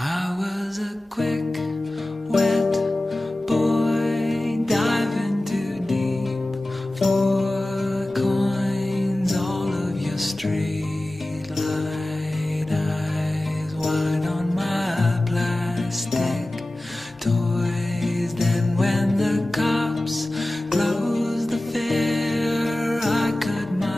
I was a quick,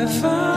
I found